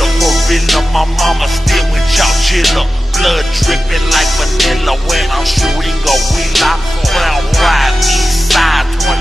the gorilla, my mama still with chinchilla Blood dripping like vanilla when I'm shooting a wheel I Brown ride, east side, 20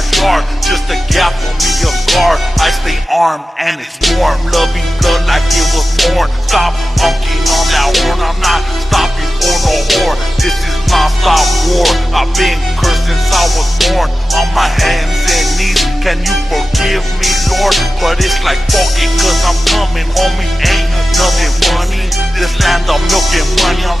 on just to gap for me a guard. I stay armed and it's warm, loving blood like it was born. Stop honking on that horn, I'm not stopping for no whore. This is non-stop war. I've been cursed since I was born. On my hands and knees, can you forgive me, Lord? But it's like fuck it, cause I'm coming, homie. Ain't nothing funny. This land of milk and money, I'm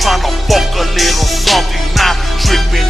trying to fuck a little something. Not tripping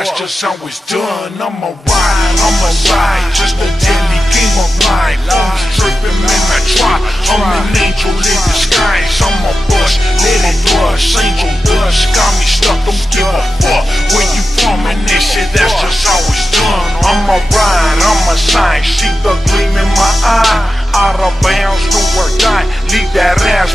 that's just how it's done. I'm a ride, I'm a side, just a deadly game of life. Fools tripping, men I try. I'm an angel in disguise. I'm a bust, let it bust. Angel dust, got me stuck, don't give a fuck. Where you from and this shit, that's just how it's done. I'm a ride, I'm a sign, see the gleam in my eye. Out of bounds, do or die. Leave that ass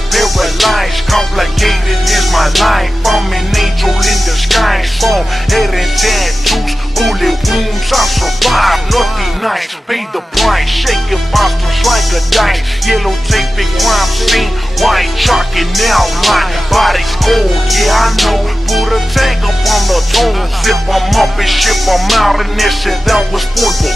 paralyzed. Complicated is my life. I'm an angel in the disguise. Phone, head and tattoos, bullet wounds. I survive, nothing nice. Pay the price, shaking monsters like a dice. Yellow tape, big crime scene. White chalk and outline. Body's cold, yeah I know. Put a tag up on the tone. Zip 'em up and ship 'em out. And this shit that was for the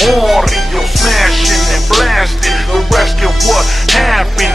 party. Yo, smashing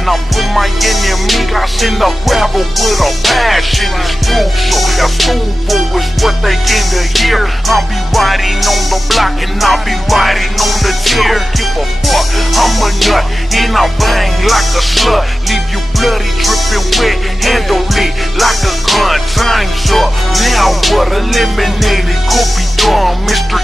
happened. I put my enemigos in the gravel with a passion. It's crucial. Yeah, Stuvo is what they came to hear. I'll be riding on the block and I'll be riding on the tier. Give a fuck. I'm a nut and I bang like a slut. Leave you bloody, dripping wet. Handle it like a gun. Time's up. Now what? Eliminated. Could be done. Mr.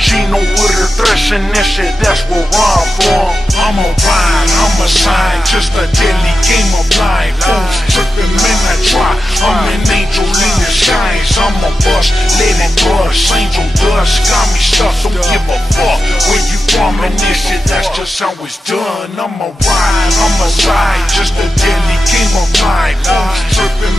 Chino with a threshing that shit. That's where I'm from. I'm a rhyme. I'm a sign. Just a deadly game of life. Fools tripping, man, I try. I'm an angel in disguise. I'm a bust. Let it bust. Angel dust. Got me stuck. Don't give a fuck. Where you from and this shit. That's just how it's done. I'm a ride, I'm a side. Just a deadly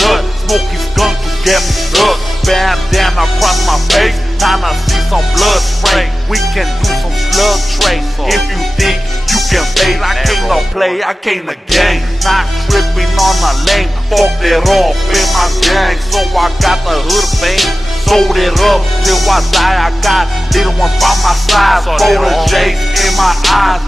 nut, smoking skunk to get me stuck. Bandana across my face, time I see some blood spray. We can do some slug trace. If you think you can bait, I can't no play, I can't a game. Not tripping on a lane, fuck that off in my gang. So I got the hood fame. Sold it up till I die. I got little one by my side. Protege in my eyes.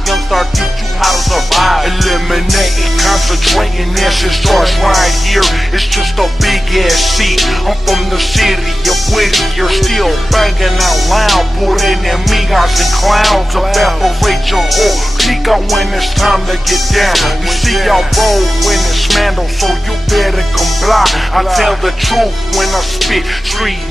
Youngstar teach you how to survive. Eliminating, concentrating, this shit starts right here. It's just a big ass seat. I'm from the city of Whittier, still banging out loud. Put enemigos and clouds, evaporate your whole clique out when it's time to get down. You see, I roll when it's mandel, so you better comply. I tell the truth when I spit street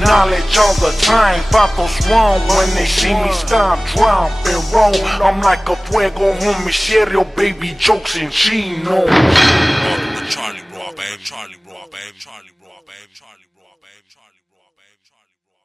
knowledge all the time. Vatos wrong when they see me stop, drop, and roll. I'm like a fuego, homie, serio, baby, jokes in chino. Welcome to Charlie Raw, baby. Charlie Raw, baby. Charlie Raw, baby. Charlie Raw, baby. Charlie Raw, baby. Charlie Raw,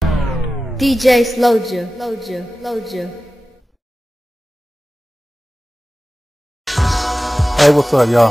baby. DJ Slowja, Slowja, Slowja. Hey, what's up, y'all?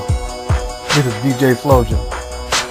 This is DJ Slowja.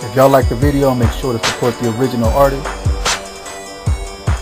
If y'all like the video, make sure to support the original artist.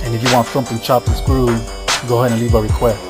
And if you want something chopped and screwed, go ahead and leave a request.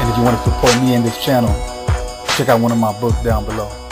And if you want to support me and this channel, check out one of my books down below.